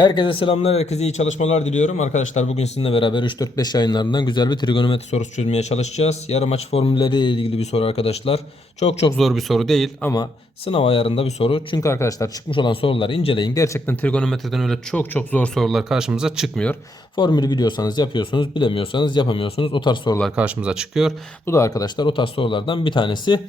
Herkese selamlar, herkese iyi çalışmalar diliyorum. Arkadaşlar bugün sizinle beraber 3-4-5 yayınlarından güzel bir trigonometri sorusu çözmeye çalışacağız. Yarım açı formülleriyle ilgili bir soru arkadaşlar. Çok çok zor bir soru değil ama sınav ayarında bir soru. Çünkü arkadaşlar çıkmış olan soruları inceleyin. Gerçekten trigonometriden öyle çok çok zor sorular karşımıza çıkmıyor. Formülü biliyorsanız yapıyorsunuz, bilemiyorsanız yapamıyorsunuz. O tarz sorular karşımıza çıkıyor. Bu da arkadaşlar o tarz sorulardan bir tanesi.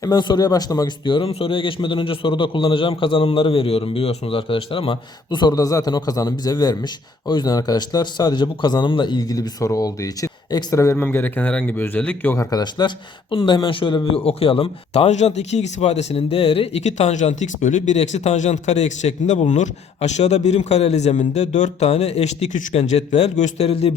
Hemen soruya başlamak istiyorum. Soruya geçmeden önce soruda kullanacağım kazanımları veriyorum biliyorsunuz arkadaşlar ama bu soruda zaten o kazanım bize vermiş. O yüzden arkadaşlar sadece bu kazanımla ilgili bir soru olduğu için ekstra vermem gereken herhangi bir özellik yok arkadaşlar. Bunu da hemen şöyle bir okuyalım. Tanjant 2x ifadesinin değeri 2 tanjant x bölü 1 eksi tanjant kare x şeklinde bulunur. Aşağıda birim kareli zeminde 4 tane eş dik üçgen cetvel gösterildiği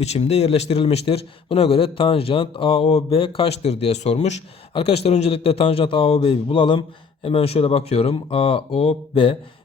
biçimde yerleştirilmiştir. Buna göre tanjant AOB kaçtır diye sormuş. Arkadaşlar öncelikle tanjant AOB'yi bulalım. Hemen şöyle bakıyorum. AOB.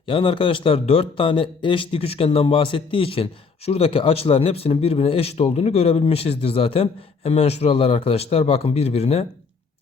Yani arkadaşlar 4 tane eş dik üçgenden bahsettiği için şuradaki açıların hepsinin birbirine eşit olduğunu görebilmişizdir zaten. Hemen şuralar arkadaşlar bakın birbirine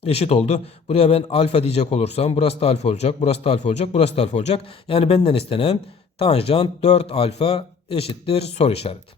eşit oldu. Buraya ben alfa diyecek olursam burası da alfa olacak. Burası da alfa olacak. Burası da alfa olacak. Yani benden istenen tanjant 4 alfa eşittir soru işareti.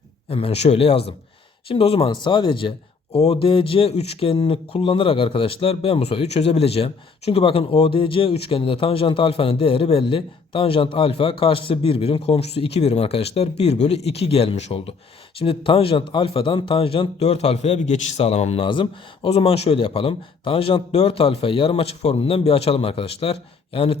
Hemen şöyle yazdım. Şimdi o zaman sadece ODC üçgenini kullanarak arkadaşlar ben bu soruyu çözebileceğim. Çünkü bakın ODC üçgeninde tanjant alfanın değeri belli. Tanjant alfa karşısı 1 birim komşusu 2 birim arkadaşlar 1 bölü 2 gelmiş oldu. Şimdi tanjant alfadan tanjant 4 alfaya bir geçiş sağlamam lazım. O zaman şöyle yapalım. Tanjant 4 alfayı yarım açık formülünden bir açalım arkadaşlar. Yani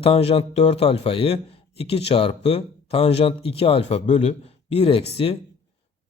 tanjant 4 alfayı 2 çarpı tanjant 2 alfa bölü 1 eksi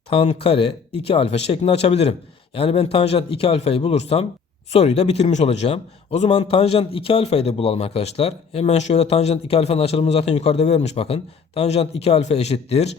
tan kare 2 alfa şeklinde açabilirim. Yani ben tanjant 2 alfayı bulursam soruyu da bitirmiş olacağım. O zaman tanjant 2 alfayı da bulalım arkadaşlar. Hemen şöyle tanjant 2 alfanın açılımını zaten yukarıda vermiş bakın. Tanjant 2 alfa eşittir.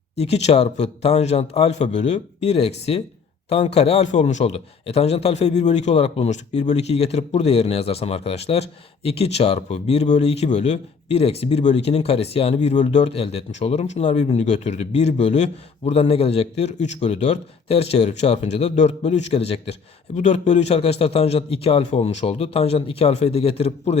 2 çarpı tanjant alfa bölü 1 eksi tan kare alfa olmuş oldu. E tanjant alfayı 1 bölü 2 olarak bulmuştuk. 1 bölü 2'yi getirip burada yerine yazarsam arkadaşlar 2 çarpı 1 bölü 2 bölü 1 eksi 1 bölü 2'nin karesi yani 1 bölü 4 elde etmiş olurum. Şunlar birbirini götürdü. 1 bölü buradan ne gelecektir? 3 bölü 4. Ters çevirip çarpınca da 4 bölü 3 gelecektir. E bu 4 bölü 3 arkadaşlar tanjant 2 alfa olmuş oldu. Tanjant 2 alfayı da getirip burada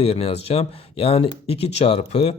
yerine yazacağım. Yani 2 çarpı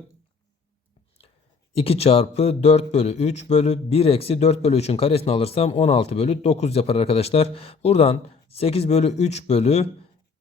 2 çarpı 4 bölü 3 bölü 1 eksi 4 bölü 3'ün karesini alırsam 16 bölü 9 yapar arkadaşlar. Buradan 8 bölü 3 bölü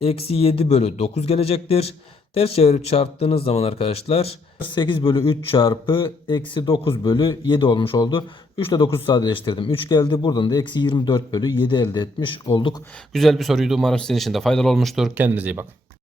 eksi 7 bölü 9 gelecektir. Ters çevirip çarptığınız zaman arkadaşlar 8 bölü 3 çarpı eksi 9 bölü 7 olmuş oldu. 3 ile 9 sadeleştirdim. 3 geldi. Buradan da eksi 24 bölü 7 elde etmiş olduk. Güzel bir soruydu. Umarım sizin için de faydalı olmuştur. Kendinize iyi bakın.